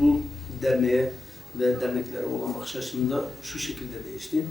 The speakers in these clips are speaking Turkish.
bu derneğe ve derneklere olan bakış açım da şu şekilde değişti.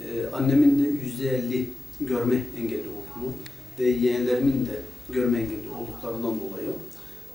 Ee, annemin de yüzde elli görme engelli olduğu ve yeğenlerimin de görme engelli olduklarından dolayı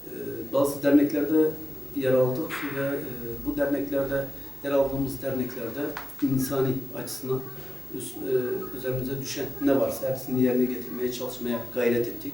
e, bazı derneklerde yer aldık ve e, bu derneklerde yer aldığımız derneklerde insani açısından e, üzerimize düşen ne varsa hepsini yerine getirmeye çalışmaya gayret ettik.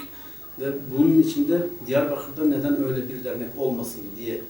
Ve bunun içinde Diyarbakır'da neden öyle bir dernek olmasın diye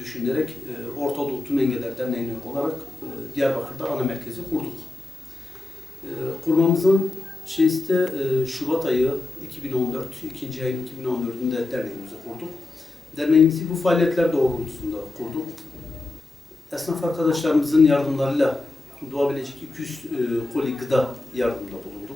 düşünerek e, Orta Doğu Tüm Engeller Derneği olarak e, Diyarbakır'da ana merkezi kurduk. E, kurmamızın şeysi de e, Şubat ayı 2014, ikinci ayın 2014'ünde derneğimizi kurduk. Derneğimizi bu faaliyetler doğrultusunda kurduk. Esnaf arkadaşlarımızın yardımlarıyla doğabilecek 200 e, koli gıda yardımında bulunduk.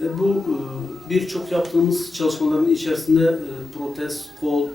Ve bu e, birçok yaptığımız çalışmaların içerisinde e, protez, kol, e,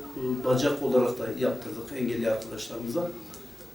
bacak olarak da yaptırdık engelli arkadaşlarımıza.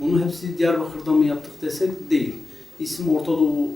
Bunu hepsi Diyarbakır'da mı yaptık desek değil. İsim Orta Doğu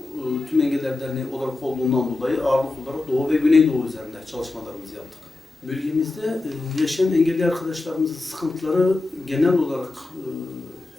Tüm Engeller Derneği olarak olduğundan dolayı ağırlık olarak Doğu ve Güneydoğu üzerinde çalışmalarımızı yaptık. Bölgemizde yaşayan engelli arkadaşlarımızın sıkıntıları genel olarak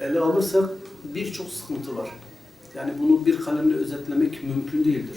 ele alırsak birçok sıkıntı var. Yani bunu bir kalemle özetlemek mümkün değildir.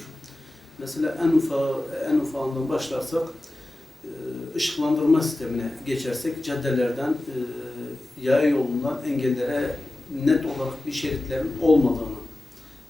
Mesela en ufa en ufağından başlarsak e, ışıklandırma sistemine geçersek caddelerden e, yaya yolundan engellere net olarak bir şeritlerin olmadığını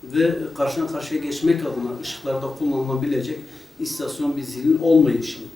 ve karşıdan karşıya geçmek adına ışıklarda kullanılabilecek istasyon bir zilin olmayışını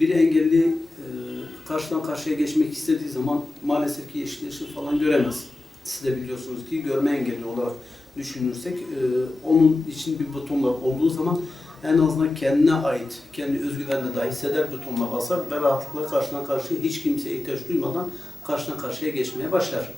bir engelli e, karşıdan karşıya geçmek istediği zaman maalesef ki yeşil ışık falan göremez. Siz de biliyorsunuz ki görme engelli olarak düşünürsek e, onun için bir butonlar olduğu zaman en azından kendine ait, kendi özgüvenle dahi hisseder butonuna basar ve rahatlıkla karşıdan karşıya hiç kimseye ihtiyaç duymadan karşıdan karşıya geçmeye başlar.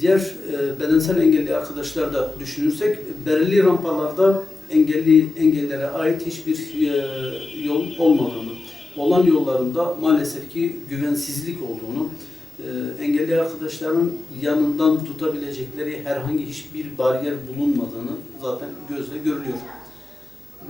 Diğer e, bedensel engelli arkadaşlar da düşünürsek belirli rampalarda engelli engellere ait hiçbir e, yol olmadığını, olan yollarında maalesef ki güvensizlik olduğunu, engelli arkadaşların yanından tutabilecekleri herhangi hiçbir bariyer bulunmadığını zaten gözle görülüyor.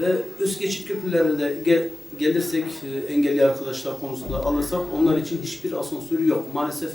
Ve üst geçit köprülerine gel- gelirsek e, engelli arkadaşlar konusunda alırsak onlar için hiçbir asansörü yok. Maalesef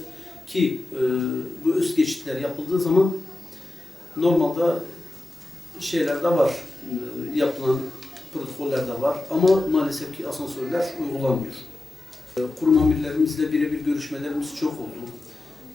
ki e, bu üst geçitler yapıldığı zaman normalde şeyler de var, e, yapılan protokoller de var ama maalesef ki asansörler uygulanmıyor. E, Kurum amirlerimizle birebir görüşmelerimiz çok oldu.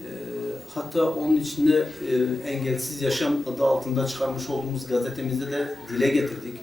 E, Hatta onun içinde e, engelsiz yaşam adı altında çıkarmış olduğumuz gazetemizde de dile getirdik.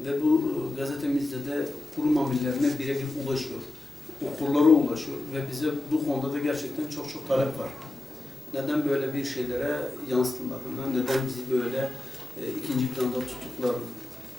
Ve bu e, gazetemizde de kurum amirlerine birebir ulaşıyor. Okurlara ulaşıyor ve bize bu konuda da gerçekten çok çok talep var. Neden böyle bir şeylere yansıtılmadığını, neden bizi böyle e, ikinci planda tuttuklarını.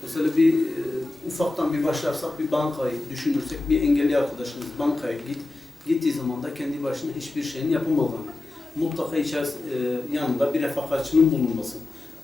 Mesela bir e, ufaktan bir başlarsak bir bankayı düşünürsek bir engelli arkadaşımız bankaya git gittiği zaman da kendi başına hiçbir şeyin yapamadığını mutlaka içeris e, yanında bir refakatçinin bulunması.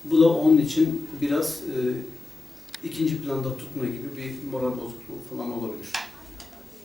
Bu da onun için biraz e, ikinci planda tutma gibi bir moral bozukluğu falan olabilir.